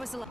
was alive.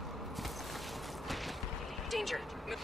Danger.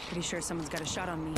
Pretty sure someone's got a shot on me.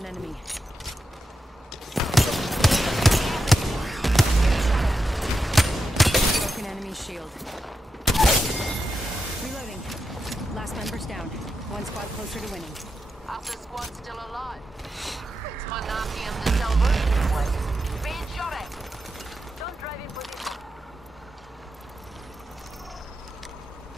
An enemy. Broken enemy shield. Reloading. Last member's down. One squad closer to winning. Half the squad's still alive.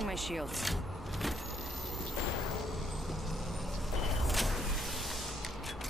Recharging my shields.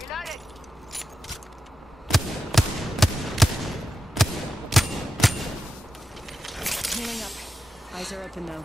Reloaded. Healing up. Eyes are open though.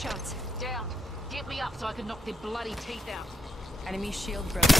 shots. Down. Get me up so I can knock their bloody teeth out. Enemy shield broken.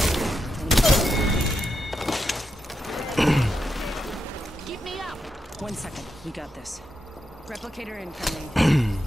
Get me up. One second. We got this. Replicator incoming.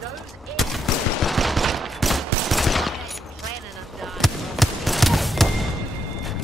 Those eggs. Planning on dying.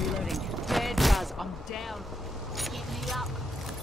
Reloading. Bad guys, I'm down. Get me up.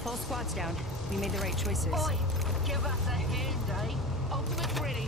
Whole squad's down. We made the right choices. Oi, give us a hand, eh? Ultimate ready.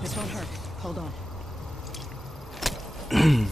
This won't hurt. Hold on.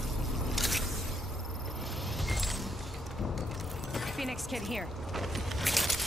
Phoenix Kit here.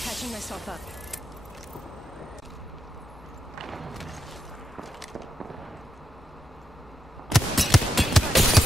Catching myself up.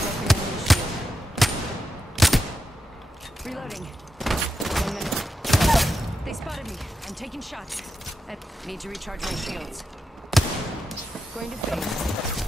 Broken enemy shield. Reloading. One minute. They spotted me. I'm taking shots. I need to recharge my shields. Going to phase.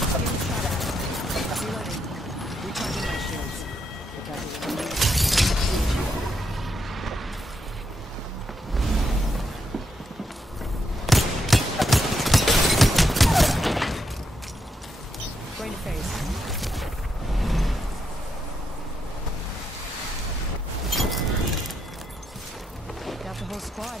Got the whole squad.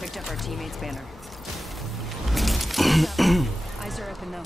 Picked up our teammate's banner. Eyes are open though.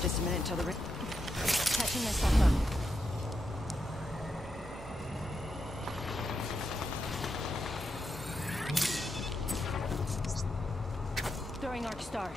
Just a minute till the. Catching myself up. Arc star.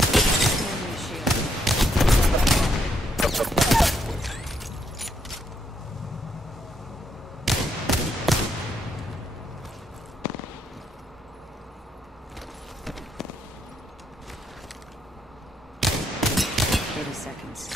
Memory shield. Thirty seconds.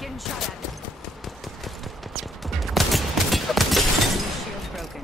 Getting shot at. Enemy shield broken.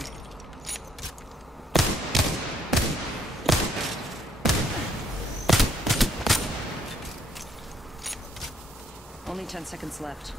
Only 10 seconds left.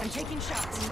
I'm taking shots.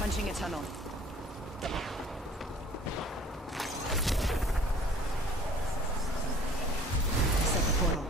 Punching a tunnel. Set the portal.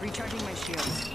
Recharging my shields.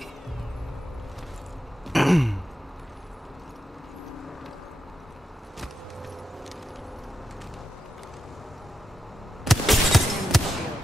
Enemy shield.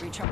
Recharge.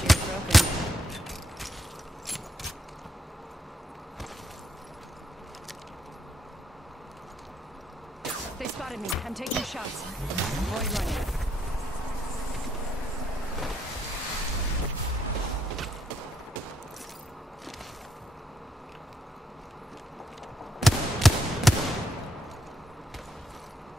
Shield broken. They spotted me. I'm taking shots. Avoid running.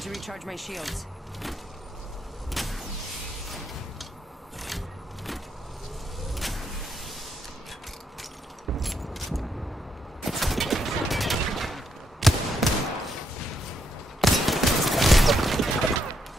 Need to recharge my shields.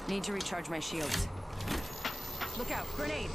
Need to recharge my shields. Look out, grenade!